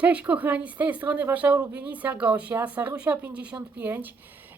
Cześć kochani, z tej strony wasza ulubienica Gosia, Sarusia55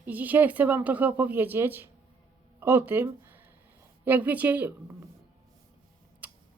i dzisiaj chcę wam trochę opowiedzieć o tym, jak wiecie,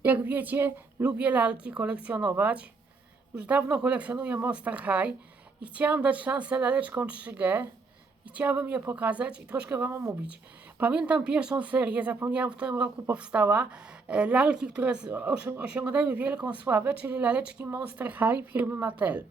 jak wiecie, lubię lalki kolekcjonować. Już dawno kolekcjonuję Monster High i chciałam dać szansę laleczkom 3G i chciałabym je pokazać i troszkę wam omówić. Pamiętam pierwszą serię, zapomniałam w tym roku powstała, e, lalki, które osiągnęły wielką sławę, czyli laleczki Monster High firmy Mattel.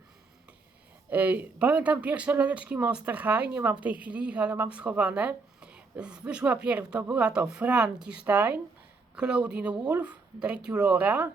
E, Pamiętam pierwsze laleczki Monster High, nie mam w tej chwili ich, ale mam schowane. Wyszła pierw, to była to Frankenstein, Claudine Wolf, Draculaura,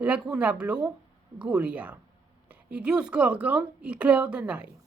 Laguna Blue, Gulia. I Deuce Gorgon i Cleo Denai.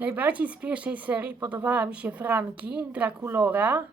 Najbardziej z pierwszej serii podobała mi się Franki, Draculora,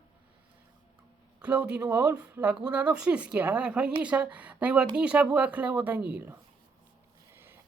Claudine Wolf, Laguna, no wszystkie, a najfajniejsza, najładniejsza była Cleo Danil.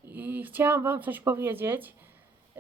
I chciałam Wam coś powiedzieć,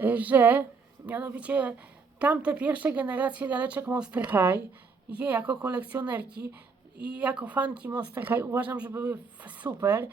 y, że mianowicie tamte pierwsze generacje laleczek Monster High, je jako kolekcjonerki i jako fanki Monster High uważam, że były super,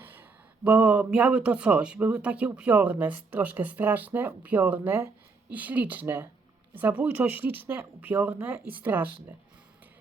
bo miały to coś, były takie upiorne, troszkę straszne, upiorne i śliczne. Zabójczo śliczne, upiorne i straszne.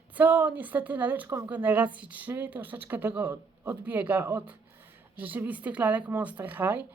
Co niestety laleczką generacji 3 troszeczkę tego odbiega od rzeczywistych lalek Monster High,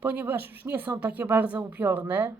ponieważ już nie są takie bardzo upiorne,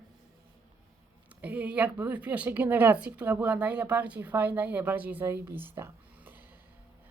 jak były w pierwszej generacji, która była najbardziej fajna i najbardziej zajebista.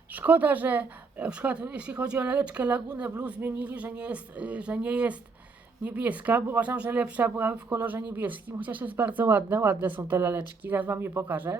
Szkoda, że na przykład jeśli chodzi o laleczkę Lagunę Blue zmienili, że nie jest, że nie jest niebieska, bo uważam, że lepsza była w kolorze niebieskim, chociaż jest bardzo ładne, ładne są te laleczki, zaraz Wam je pokażę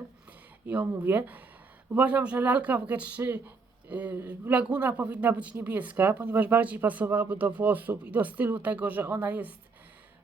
i omówię. Uważam, że lalka w G3 y, Laguna powinna być niebieska, ponieważ bardziej pasowałaby do włosów i do stylu tego, że ona jest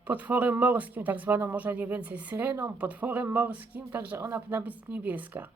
potworem morskim, tak zwaną może nie więcej syreną, potworem morskim, także ona powinna być niebieska.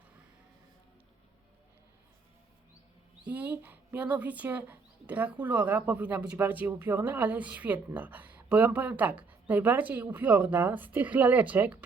I mianowicie Draculora powinna być bardziej upiorna, ale jest świetna. Bo ja powiem tak, najbardziej upiorna z tych laleczek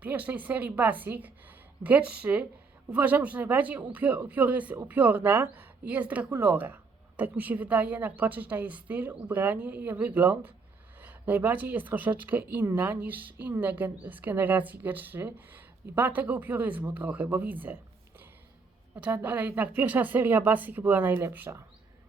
pierwszej serii Basic G3 uważam, że najbardziej upio, upiory, upiorna jest Draculora. Tak mi się wydaje, jak patrzeć na jej styl, ubranie i jej wygląd. Najbardziej jest troszeczkę inna niż inne gen, z generacji G3 i ma tego upioryzmu trochę, bo widzę. Znaczy, ale jednak pierwsza seria Basic była najlepsza.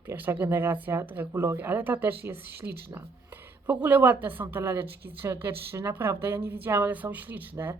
Pierwsza generacja Draculory, ale ta też jest śliczna. W ogóle ładne są te laleczki G3, naprawdę. Ja nie widziałam, ale są śliczne.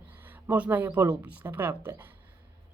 Można je polubić, naprawdę.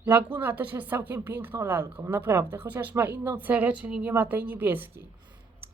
Laguna też jest całkiem piękną lalką, naprawdę. Chociaż ma inną cerę, czyli nie ma tej niebieskiej.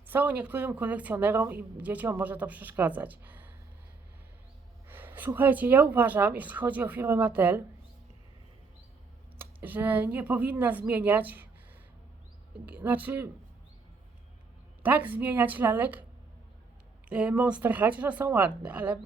Co niektórym kolekcjonerom i dzieciom może to przeszkadzać. Słuchajcie, ja uważam, jeśli chodzi o firmę Mattel, że nie powinna zmieniać, znaczy tak zmieniać lalek y, Monster High, że są ładne, ale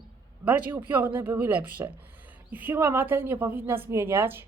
bardziej upiorne były lepsze. I firma Mattel nie powinna zmieniać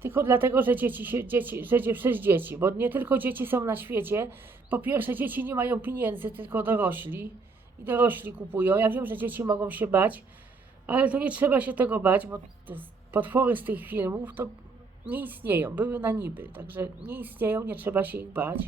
tylko dlatego, że dzieci się, dzieci, że dzie- przez dzieci, bo nie tylko dzieci są na świecie. Po pierwsze, dzieci nie mają pieniędzy, tylko dorośli. I dorośli kupują. Ja wiem, że dzieci mogą się bać, ale to nie trzeba się tego bać, bo potwory z tych filmów to nie istnieją, były na niby, także nie istnieją, nie trzeba się ich bać.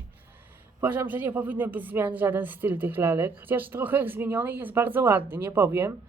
Uważam, że nie powinny być zmian żaden styl tych lalek, chociaż trochę zmieniony i jest bardzo ładny, nie powiem.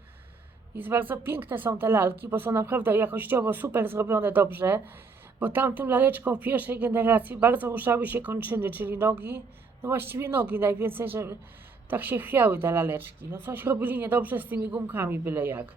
Jest bardzo piękne są te lalki, bo są naprawdę jakościowo super zrobione dobrze, bo tamtym laleczkom w pierwszej generacji bardzo ruszały się kończyny, czyli nogi, no właściwie nogi najwięcej, że tak się chwiały te laleczki. No coś robili niedobrze z tymi gumkami byle jak.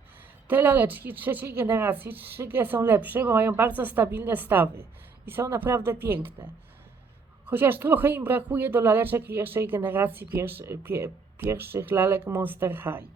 Te laleczki trzeciej generacji 3G są lepsze, bo mają bardzo stabilne stawy i są naprawdę piękne. Chociaż trochę im brakuje do laleczek pierwszej generacji pierwszy, pie, pierwszych lalek Monster High.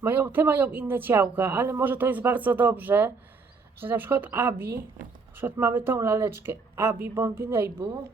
Mają, te mają inne ciałka, ale może to jest bardzo dobrze, że na przykład Abi, na przykład mamy tą laleczkę Abi Bombinejbu,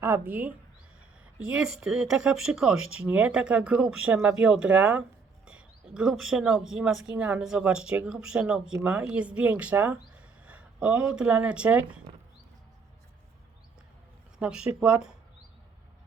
Abi, jest y, taka przy kości, nie? Taka grubsze ma biodra, grubsze nogi, ma skinany, zobaczcie, grubsze nogi ma jest większa od laleczek. Na przykład,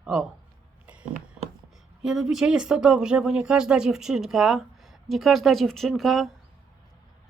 o. Mianowicie jest to dobrze, bo nie każda dziewczynka, nie każda dziewczynka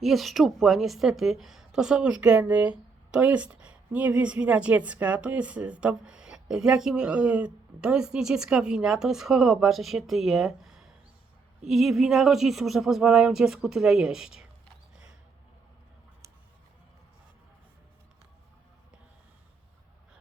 jest szczupła, niestety. To są już geny, to jest nie jest wina dziecka, to jest to w jakim y, to jest nie dziecka wina, to jest choroba, że się tyje i wina rodziców, że pozwalają dziecku tyle jeść.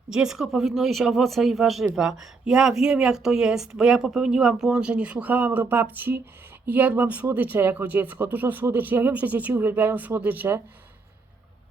Dziecko powinno jeść owoce i warzywa. Ja wiem, jak to jest, bo ja popełniłam błąd, że nie słuchałam ro- babci i jadłam słodycze jako dziecko. Dużo słodyczy. Ja wiem, że dzieci uwielbiają słodycze,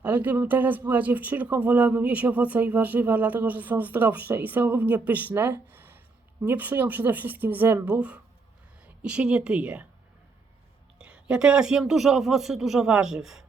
ale gdybym teraz była dziewczynką, wolałabym jeść owoce i warzywa, dlatego że są zdrowsze i są równie pyszne. Nie psują przede wszystkim zębów i się nie tyje. Ja teraz jem dużo owoców, dużo warzyw.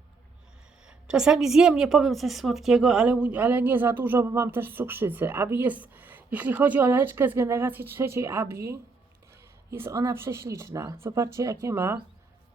Czasami zjem, nie powiem coś słodkiego, ale, ale nie za dużo, bo mam też cukrzycę. Abi jest, jeśli chodzi o laleczkę z generacji trzeciej Abi, jest ona prześliczna. Zobaczcie, jakie ma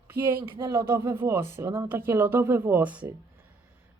piękne lodowe włosy. Ona ma takie lodowe włosy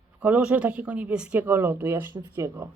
w kolorze takiego niebieskiego lodu, jaśniutkiego.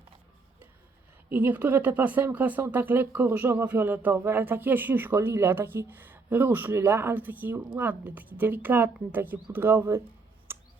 I niektóre te pasemka są tak lekko różowo-fioletowe, ale taki jaśniuśko lila, taki róż lila, ale taki ładny, taki delikatny, taki pudrowy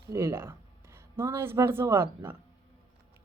lila. No ona jest bardzo ładna,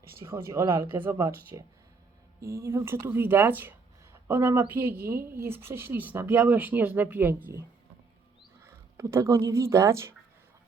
jeśli chodzi o lalkę, zobaczcie. I nie wiem, czy tu widać, ona ma piegi jest prześliczna, białe śnieżne piegi. Tu tego nie widać,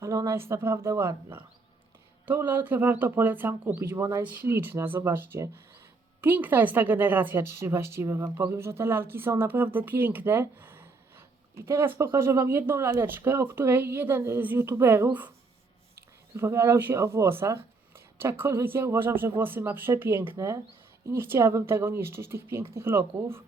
ale ona jest naprawdę ładna. Tą lalkę warto polecam kupić, bo ona jest śliczna, zobaczcie. Piękna jest ta generacja 3 właściwie Wam powiem, że te lalki są naprawdę piękne. I teraz pokażę Wam jedną laleczkę, o której jeden z youtuberów wypowiadał się o włosach. Jakkolwiek ja uważam, że włosy ma przepiękne i nie chciałabym tego niszczyć, tych pięknych loków,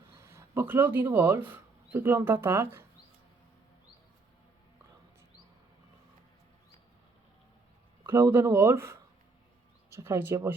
bo Claudine Wolf wygląda tak. Claudine Wolf. Czekajcie, bo,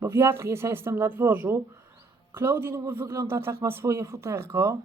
bo wiatr jest, ja jestem na dworzu. Claudine Wolf wygląda tak, ma swoje futerko.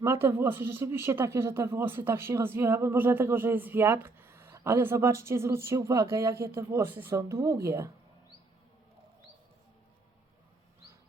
Ma te włosy rzeczywiście takie, że te włosy tak się rozwijały, może dlatego, że jest wiatr, ale zobaczcie, zwróćcie uwagę, jakie te włosy są długie.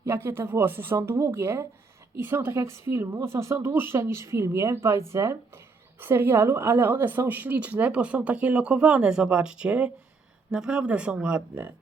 Jakie te włosy są długie i są tak jak z filmu, są, są dłuższe niż w filmie, w bajce, w serialu, ale one są śliczne, bo są takie lokowane, zobaczcie. Naprawdę są ładne.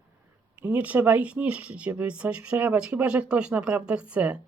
I nie trzeba ich niszczyć, żeby coś przerabiać, chyba że ktoś naprawdę chce.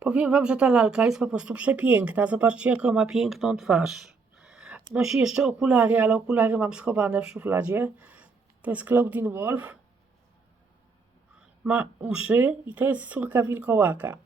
Powiem Wam, że ta lalka jest po prostu przepiękna. Zobaczcie, jaką ma piękną twarz. Nosi jeszcze okulary, ale okulary mam schowane w szufladzie. To jest Claudine Wolf. Ma uszy i to jest córka wilkołaka.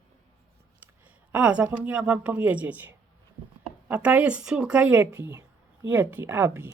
A, zapomniałam Wam powiedzieć. A ta jest córka Yeti. Yeti, Abi.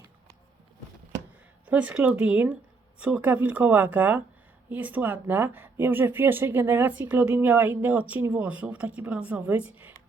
To jest Claudine, córka wilkołaka. Jest ładna. Wiem, że w pierwszej generacji Claudine miała inny odcień włosów, taki brązowy.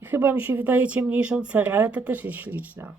I chyba mi się wydaje ciemniejszą cerę, ale ta też jest śliczna.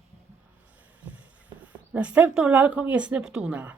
Następną lalką jest Neptuna.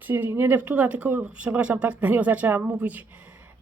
Czyli nie Neptuna, tylko, przepraszam, tak na nią zaczęłam mówić,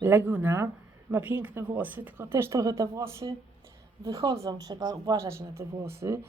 Leguna. Ma piękne włosy, tylko też trochę te włosy wychodzą. Trzeba uważać na te włosy.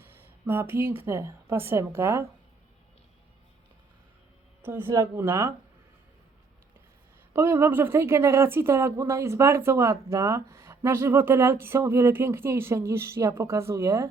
Ma piękne pasemka. To jest Laguna. Powiem Wam, że w tej generacji ta Laguna jest bardzo ładna. Na żywo te lalki są o wiele piękniejsze niż ja pokazuję.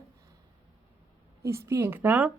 Jest piękna.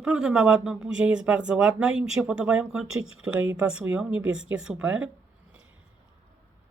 Naprawdę ma ładną buzię, jest bardzo ładna i mi się podobają kolczyki, które jej pasują. Niebieskie, super.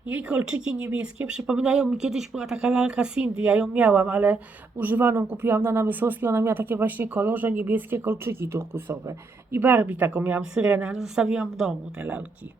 Jej kolczyki niebieskie przypominają mi, kiedyś była taka lalka Cindy, ja ją miałam, ale używaną kupiłam na Namysłowskiej. Ona miała takie właśnie kolorze niebieskie kolczyki turkusowe. I Barbie taką miałam, syrenę, ale zostawiłam w domu te lalki.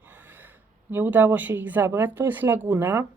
Nie udało się ich zabrać. To jest Laguna.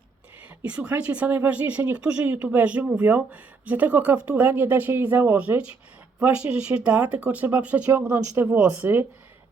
I słuchajcie, co najważniejsze, niektórzy youtuberzy mówią, że tego kaptura nie da się jej założyć. Właśnie, że się da, tylko trzeba przeciągnąć te włosy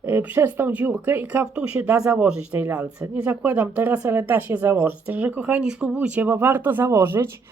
y, przez tą dziurkę i kaptur się da założyć tej lalce. Nie zakładam teraz, ale da się założyć. Także kochani, spróbujcie, bo warto założyć.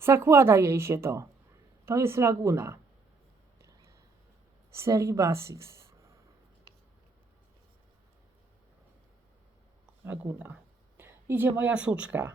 Zakłada jej się to. To jest Laguna. Serii Basics. Laguna. Idzie moja suczka.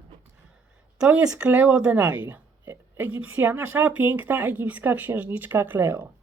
To jest Cleo de Nile. Egipcja, nasza piękna egipska księżniczka Cleo.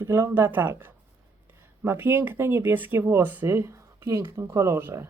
Wygląda tak. Ma piękne niebieskie włosy w pięknym kolorze.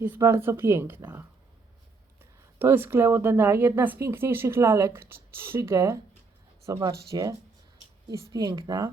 Jest bardzo piękna. To jest Cleo de Nile, jedna z piękniejszych lalek 3G. Zobaczcie. Jest piękna.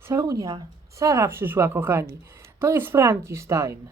Sarunia. Sara przyszła, kochani. To jest Frankenstein.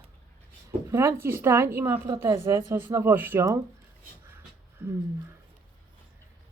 Frankenstein i ma protezę, co jest nowością. Mm.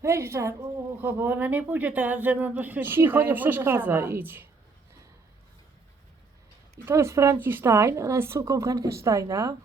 Weź za ucho, bo ona nie pójdzie teraz ze mną do świetnika. Cicho, nie przeszkadza, idź. I to jest Frankenstein, ona jest córką Frankensteina.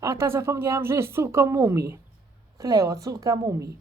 A ta zapomniałam, że jest córką Mumii. Kleo, córka Mumii.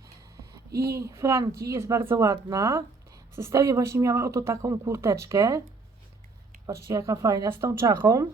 I Franki jest bardzo ładna. W zestawie właśnie miała oto taką kurteczkę. Patrzcie jaka fajna, z tą czachą.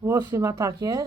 Włosy ma takie.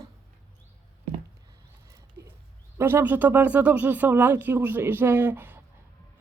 Uważam, że to bardzo dobrze, że są lalki, że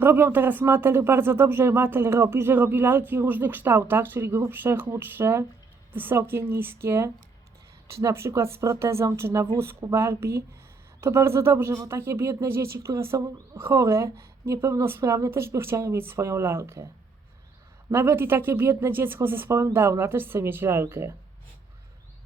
robią teraz Mattel bardzo dobrze Mattel robi, że robi lalki w różnych kształtach, czyli grubsze, chudsze, wysokie, niskie, czy na przykład z protezą, czy na wózku Barbie. To bardzo dobrze, bo takie biedne dzieci, które są chore, niepełnosprawne, też by chciały mieć swoją lalkę. Nawet i takie biedne dziecko z zespołem Downa też chce mieć lalkę.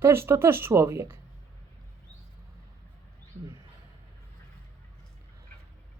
Też, to też człowiek.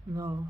No.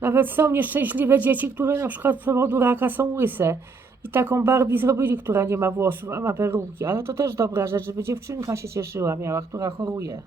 Nawet są nieszczęśliwe dzieci, które na przykład z powodu raka są łyse. I taką Barbie zrobili, która nie ma włosów, a ma peruki. Ale to też dobra rzecz, żeby dziewczynka się cieszyła, miała, która choruje.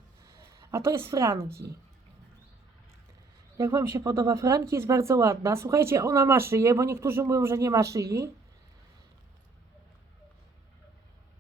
A to jest Franki. Jak Wam się podoba? Franki jest bardzo ładna. Słuchajcie, ona ma szyję, bo niektórzy mówią, że nie ma szyi.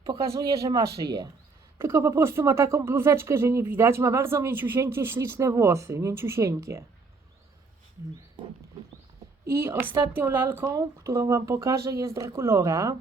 Pokazuje, że ma szyję. Tylko po prostu ma taką bluzeczkę, że nie widać. Ma bardzo mięciusieńkie, śliczne włosy. Mięciusieńkie. I ostatnią lalką, którą Wam pokażę, jest Draculora.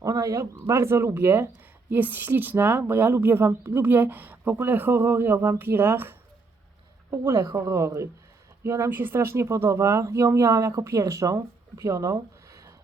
Ona ja bardzo lubię. Jest śliczna, bo ja lubię, wam, lubię w ogóle horrory o wampirach. W ogóle horrory. I ona mi się strasznie podoba. Ją miałam jako pierwszą kupioną,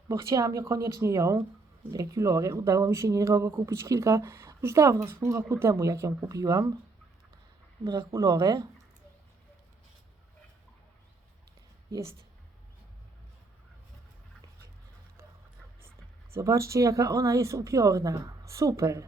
bo chciałam ją koniecznie ją, Draculorę. Udało mi się niedrogo kupić kilka, już dawno, z pół roku temu, jak ją kupiłam. Draculorę. Jest. Zobaczcie, jaka ona jest upiorna. Super.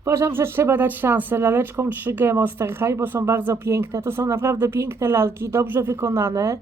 Uważam, że trzeba dać szansę laleczkom 3G Monster High, bo są bardzo piękne. To są naprawdę piękne lalki, dobrze wykonane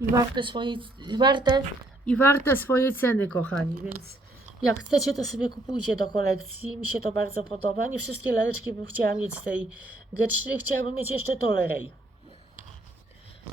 i warte swojej, i warte, i warte swojej ceny, kochani. Więc jak chcecie, to sobie kupujcie do kolekcji. Mi się to bardzo podoba. Nie wszystkie laleczki bym chciała mieć z tej G3. Chciałabym mieć jeszcze Tolerej.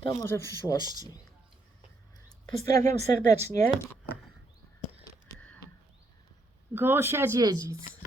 To może w przyszłości. Pozdrawiam serdecznie. Gosia Dziedzic.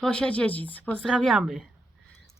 Gosia Dziedzic. Pozdrawiamy.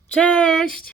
Cześć!